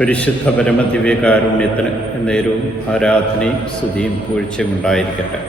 പരിശുദ്ധ പരമദിവ്യകാരുണ്യത്തിന് നേരവും ആരാധനയും സ്തുതിയും പൂഴ്ചയും ഉണ്ടായിരിക്കട്ടെ.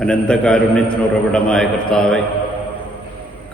അനന്തകാരുണ്യത്തിന് ഉറവിടമായ കർത്താവെ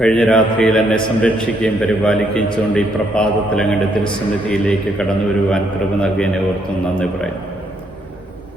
കഴിഞ്ഞ രാത്രിയിൽ എന്നെ സംരക്ഷിക്കുകയും പരിപാലിക്കുകയും ചെയ്തുകൊണ്ട് ഈ പ്രഭാതത്തിൽ അങ്ങയുടെ തിരുസന്നിധിയിലേക്ക് കടന്നു വരുവാൻ കൃപ നൽകിയതിനെ ഓർത്തും നന്ദി പറയും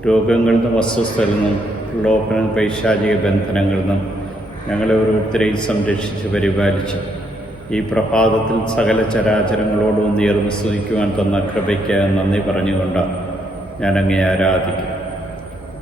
രോഗങ്ങളിൽ നിന്നും അസ്വസ്ഥതയിൽ നിന്നും ലോകനും പൈശാചിക ബന്ധനങ്ങളിൽ നിന്നും ഞങ്ങളെ ഓരോരുത്തരെയും സംരക്ഷിച്ച് പരിപാലിച്ച് ഈ പ്രഭാതത്തിൽ സകല ചരാചരങ്ങളോടും ഉയർന്ന് സ്തുതിക്കുവാൻ തന്ന കൃപയ്ക്ക് നന്ദി പറഞ്ഞുകൊണ്ട് ഞാൻ അങ്ങേ ആരാധിക്കും.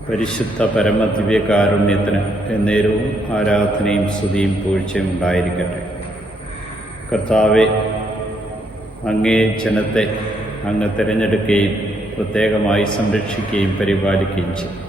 പരിശുദ്ധ പരമദിവ്യകാരുണ്യത്തിന് എന്നേരവും ആരാധനയും സ്തുതിയും പൂഴ്ചയും ഉണ്ടായിരിക്കട്ടെ. കർത്താവെ അങ്ങേ ജനത്തെ അങ്ങ് തിരഞ്ഞെടുക്കുകയും പ്രത്യേകമായി സംരക്ഷിക്കുകയും പരിപാലിക്കുകയും ചെയ്യും.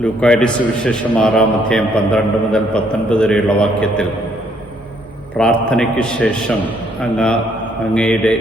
ലൂക്കായുടെ സുവിശേഷം ആറാം അധ്യായം പന്ത്രണ്ട് മുതൽ പത്തൊൻപത് വരെയുള്ള വാക്യത്തിൽ പ്രാർത്ഥനയ്ക്ക് ശേഷം അങ്ങ് അങ്ങയുടെ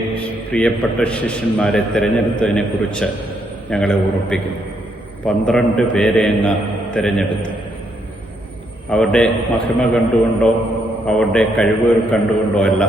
പ്രിയപ്പെട്ട ശിഷ്യന്മാരെ തിരഞ്ഞെടുത്തതിനെക്കുറിച്ച് ഞങ്ങളെ ഓർമ്മിപ്പിക്കുന്നു. പന്ത്രണ്ട് പേരെ അങ്ങ് തിരഞ്ഞെടുത്തു. അവരുടെ മഹിമ കണ്ടുകൊണ്ടോ അവരുടെ കഴിവുകൾ കണ്ടുകൊണ്ടോ അല്ല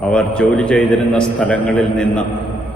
അവർ ജോലി ചെയ്തിരുന്ന സ്ഥലങ്ങളിൽ നിന്ന്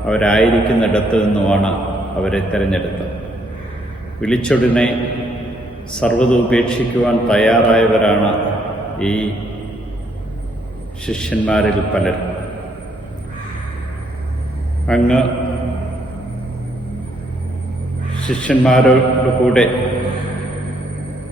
അവരായിരിക്കുന്നിടത്ത് നിന്നുമാണ് അവരെ തിരഞ്ഞെടുത്തത്. വിളിച്ചൊടിനെ സർവത് ഉപേക്ഷിക്കുവാൻ തയ്യാറായവരാണ് ഈ ശിഷ്യന്മാരിൽ പലരും അങ്ങ് ശിഷ്യന്മാരോട് കൂടെ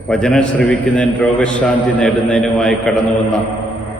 വചനം ശ്രവിക്കുന്നതിന് രോഗശാന്തി നേടുന്നതിനുമായി കടന്നു വന്ന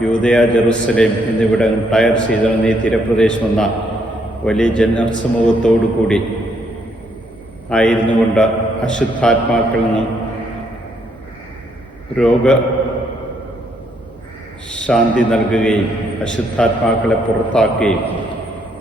യൂതയ ജെറുസലേം എന്നിവിടെ ടയർ സീതൺ എന്നീ തീരപ്രദേശം എന്ന വലിയ ജനസമൂഹത്തോടു കൂടി ആയിരുന്നു കൊണ്ട് അശുദ്ധാത്മാക്കളിൽ നിന്നും രോഗ ശാന്തി നൽകുകയും അശുദ്ധാത്മാക്കളെ പുറത്താക്കുകയും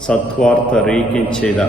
സത്വാർത്ഥ അറിയിക്കുകയും ചെയ്ത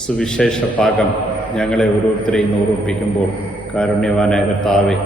സുവിശേഷ ഭാഗം ഞങ്ങളെ ഓരോരുത്തരെയും ഓർമ്മിപ്പിക്കുമ്പോൾ കാരുണ്യവാനായ കർത്താവെ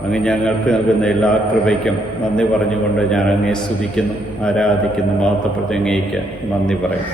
അങ്ങ് ഞങ്ങൾക്ക് നൽകുന്ന എല്ലാ കൃപയ്ക്കും നന്ദി പറഞ്ഞുകൊണ്ട് ഞാൻ അങ്ങേ സ്തുതിക്കുന്നു ആരാധിക്കുന്നു മഹത്വപ്രതിങ്ങയ്ക്ക് നന്ദി പറയും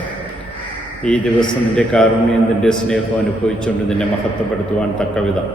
ഈ ദിവസം നിന്റെ കാരുണ്യം നിന്റെ സ്നേഹം അനുഭവിച്ചുകൊണ്ട് നിന്നെ മഹത്വപ്പെടുത്തുവാൻ തക്കവിധം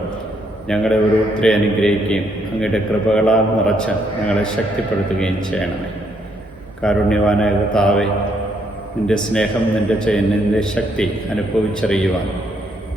ഞങ്ങളെ ഓരോരുത്തരെ അനുഗ്രഹിക്കുകയും അങ്ങയുടെ കൃപകളാൽ നിറച്ച് ഞങ്ങളെ ശക്തിപ്പെടുത്തുകയും ചെയ്യണമേ. കാരുണ്യവാനായ കർത്താവെ നിന്റെ സ്നേഹം നിന്റെ ചെയ്യ നിന്റെ ശക്തി അനുഭവിച്ചറിയുവാൻ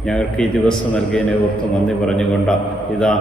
ഞങ്ങൾക്ക് ഈ ദിവസം നൽകിയതിനെ ഓർത്ത് നന്ദി പറഞ്ഞുകൊണ്ട് ഇതാ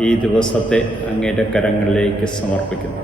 ഈ ദിവസത്തെ അങ്ങയുടെ കരങ്ങളിലേക്ക് സമർപ്പിക്കുന്നു.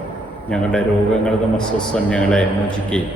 ഞങ്ങളുടെ രോഗങ്ങളും അസ്വസ്ഥം ഞങ്ങളെ മോചിക്കുകയും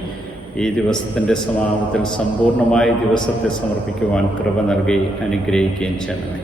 ഈ ദിവസത്തിന്റെ സമാപനത്തിൽ സമ്പൂർണമായി ദിവസത്തെ സമർപ്പിക്കുവാൻ കൃപ നൽകി അനുഗ്രഹിക്കുകയും ചെയ്യണമേ.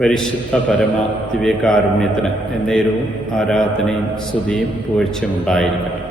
പരിശുദ്ധ പരമ ദിവ്യകാരുണ്യത്തിന് എന്നേരവും ആരാധനയും സ്തുതിയും പുകഴ്ചയും ഉണ്ടായിരിക്കട്ടെ.